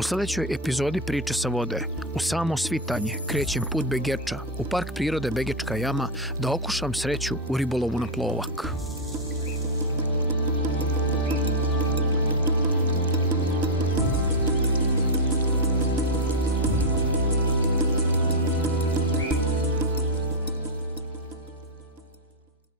U sledećoj epizodi priče sa vode, u samo svitanje, krećem put Begeča, u park prirode Begečka jama, da okušam sreću u ribolovu na plovak.